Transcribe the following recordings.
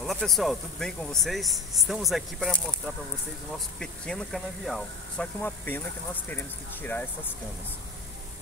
Olá pessoal, tudo bem com vocês? Estamos aqui para mostrar para vocês o nosso pequeno canavial. Só que uma pena que nós teremos que tirar essas canas.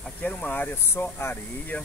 Aqui era uma área só areia.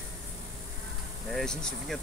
Né? A gente vinha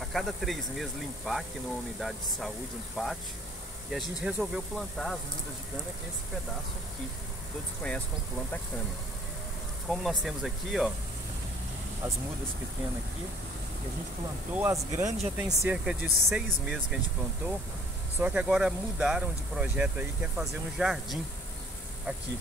a cada três meses limpar aqui na unidade de saúde um pátio. E a gente resolveu plantar as mudas de cana, que é esse pedaço aqui. Todos conhecem como planta cana. Como nós temos aqui, ó, as mudas pequenas aqui, a gente plantou. As grandes já tem cerca de seis meses que a gente plantou. Só que agora mudaram de projeto aí, que é fazer um jardim aqui.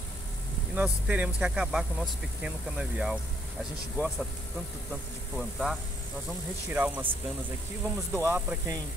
E nós teremos que acabar com o nosso pequeno canavial. A gente gosta tanto, tanto de plantar. Nós vamos retirar umas canas aqui, vamos doar para quem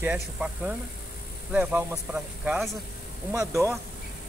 quer chupar cana, levar umas para casa. Uma dó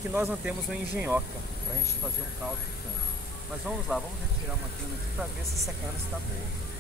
que nós não temos uma engenhoca para a gente fazer um caldo de cana. Mas vamos lá, vamos retirar uma cana aqui para ver se essa cana está boa.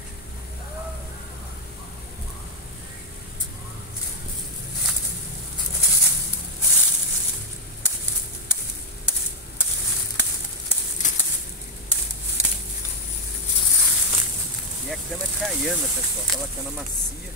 E a cana caiana, pessoal, aquela cana macia,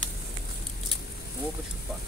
boa para chupar.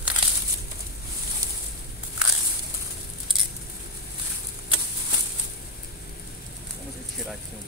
Vamos retirar aqui um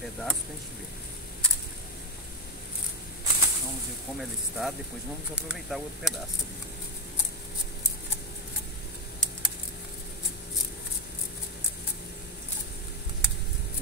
pedaço para a gente ver. Vamos ver como ela está, depois vamos aproveitar o outro pedaço ali.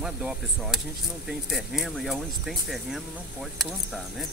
Uma dó, pessoal. A gente não tem terreno e aonde tem terreno não pode plantar, né?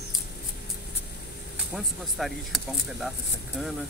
Quantos gostariam de chupar um pedaço dessa cana?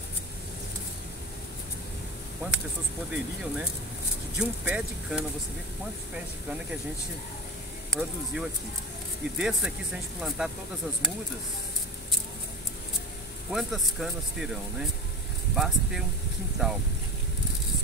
Quantas pessoas poderiam, né? De um pé de cana, você vê quantos pés de cana que a gente produziu aqui. E desses aqui, se a gente plantar todas as mudas, quantas canas terão, né? Basta ter um quintal.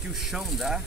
Que o chão dá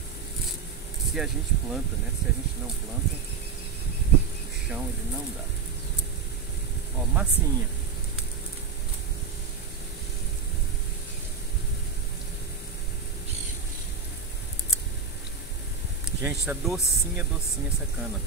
se a gente planta, né? Se a gente não planta, o chão ele não dá. Ó, massinha. Gente, tá docinha, docinha essa cana.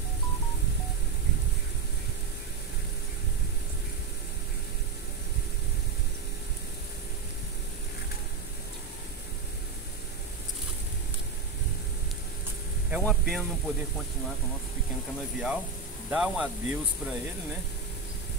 É uma pena não poder continuar com o nosso pequeno canavial, dar um adeus para ele, né?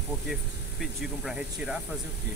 Porque pediram para retirar, fazer o quê?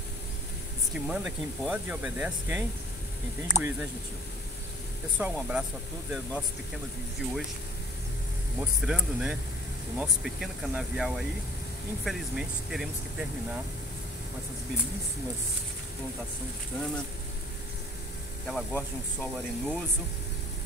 Diz que manda quem pode e obedece quem? Quem tem juízo, né, gentil? Pessoal, um abraço a todos. É o nosso pequeno vídeo de hoje, mostrando, né, o nosso pequeno canavial aí. Infelizmente, teremos que terminar com essas belíssimas plantações de cana. Ela gosta de um solo arenoso,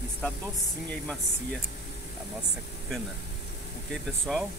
está docinha e macia a nossa cana. Ok, pessoal?